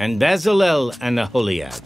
and Bezalel and Aholiab,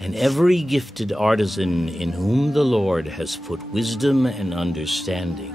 and every gifted artisan in whom the Lord has put wisdom and understanding,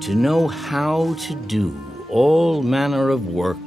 to know how to do all manner of work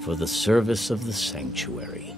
for the service of the sanctuary,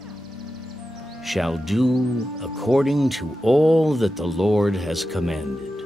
shall do according to all that the Lord has commanded.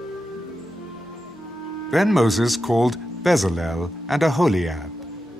Then Moses called Bezalel and Aholiab,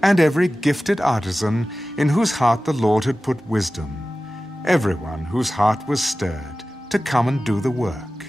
and every gifted artisan in whose heart the Lord had put wisdom, everyone whose heart was stirred, to come and do the work.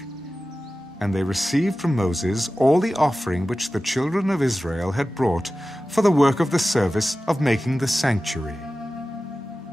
And they received from Moses all the offering which the children of Israel had brought for the work of the service of making the sanctuary.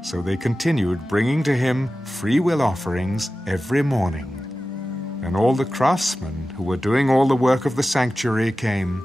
So they continued bringing to him free will offerings every morning. And all the craftsmen who were doing all the work of the sanctuary came,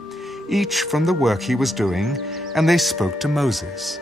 each from the work he was doing, and they spoke to Moses.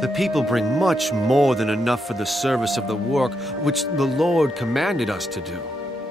The people bring much more than enough for the service of the work which the Lord commanded us to do.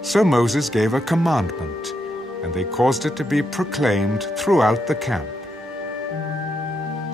So Moses gave a commandment, and they caused it to be proclaimed throughout the camp.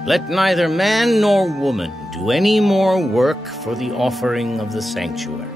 Let neither man nor woman do any more work for the offering of the sanctuary.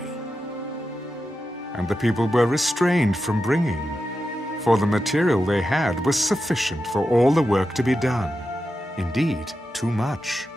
And the people were restrained from bringing, for the material they had was sufficient for all the work to be done. Indeed, too much.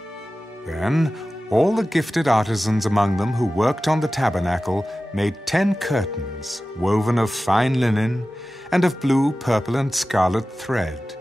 Then all the gifted artisans among them who worked on the tabernacle made ten curtains, woven of fine linen and of blue, purple, and scarlet thread.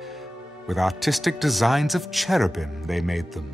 With artistic designs of cherubim they made them.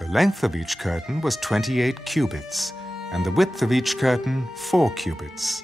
The length of each curtain was twenty eight cubits, and the width of each curtain four cubits.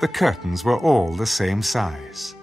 The curtains were all the same size.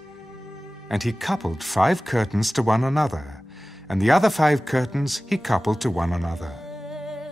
And he coupled five curtains to one another, and the other five curtains he coupled to one another.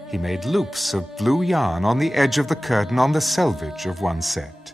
He made loops of blue yarn on the edge of the curtain on the selvage of one set.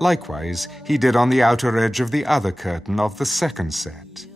Likewise, he did on the outer edge of the other curtain of the second set.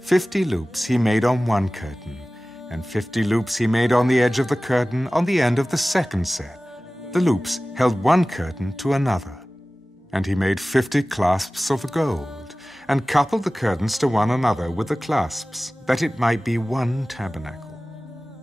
Fifty loops he made on one curtain, and fifty loops he made on the edge of the curtain on the end of the second set. The loops held one curtain to another. And he made fifty clasps of gold, and coupled the curtains to one another with the clasps, that it might be one tabernacle.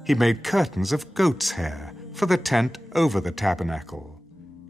He made curtains of goat's hair for the tent over the tabernacle.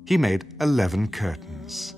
He made eleven curtains.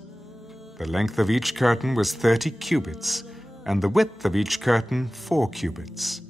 The length of each curtain was thirty cubits, and the width of each curtain four cubits.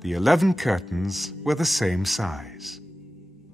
The eleven curtains were the same size.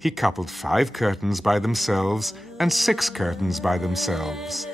He coupled five curtains by themselves and six curtains by themselves.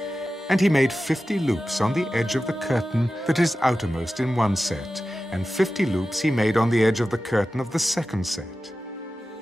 And he made fifty loops on the edge of the curtain that is outermost in one set, and fifty loops he made on the edge of the curtain of the second set.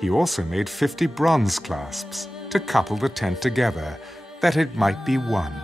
He also made fifty bronze clasps to couple the tent together, that it might be one.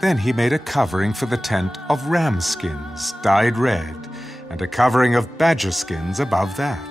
Then he made a covering for the tent of ram skins dyed red, and a covering of badger skins above that.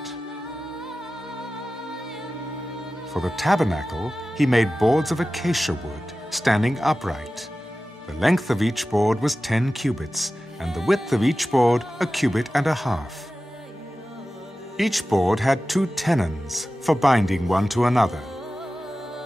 For the tabernacle, he made boards of acacia wood, standing upright. The length of each board was ten cubits, and the width of each board a cubit and a half. Each board had two tenons for binding one to another.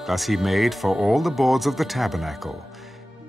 Thus he made for all the boards of the tabernacle.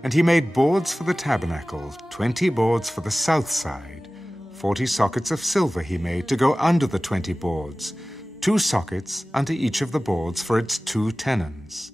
And he made boards for the tabernacle, twenty boards for the south side. Forty sockets of silver he made to go under the twenty boards, two sockets under each of the boards for its two tenons.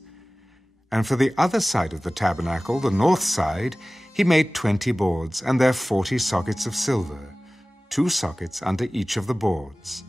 And for the other side of the tabernacle, the north side, he made twenty boards, and their forty sockets of silver, two sockets under each of the boards.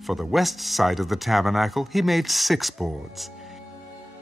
For the west side of the tabernacle, he made six boards.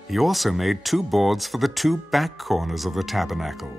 He also made two boards for the two back corners of the tabernacle,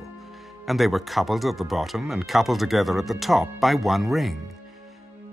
and they were coupled at the bottom and coupled together at the top by one ring.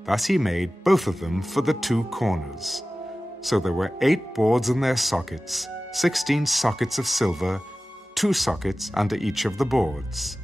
Thus he made both of them for the two corners. So there were eight boards in their sockets, sixteen sockets of silver, two sockets under each of the boards.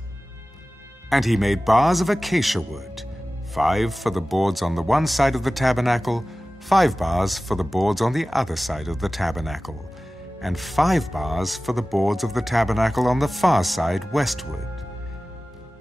And he made bars of acacia wood, five for the boards on the one side of the tabernacle, five bars for the boards on the other side of the tabernacle, and five bars for the boards of the tabernacle on the far side westward.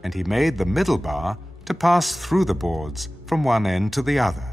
And he made the middle bar to pass through the boards from one end to the other.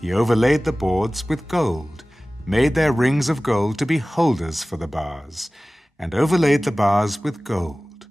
He overlaid the boards with gold, made their rings of gold to be holders for the bars, and overlaid the bars with gold.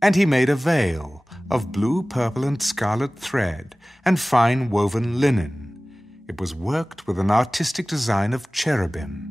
And he made a veil of blue, purple, and scarlet thread, and fine woven linen. It was worked with an artistic design of cherubim.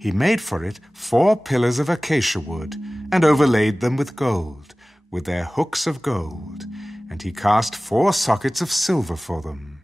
He made for it four pillars of acacia wood and overlaid them with gold, with their hooks of gold, and he cast four sockets of silver for them.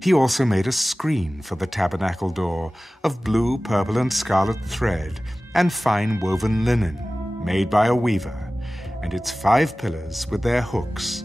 He also made a screen for the tabernacle door of blue, purple, and scarlet thread and fine woven linen, made by a weaver, and its five pillars with their hooks.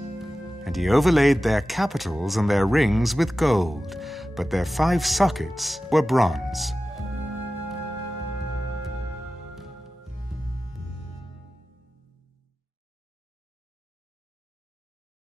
And he overlaid their capitals and their rings with gold, but their five sockets were bronze.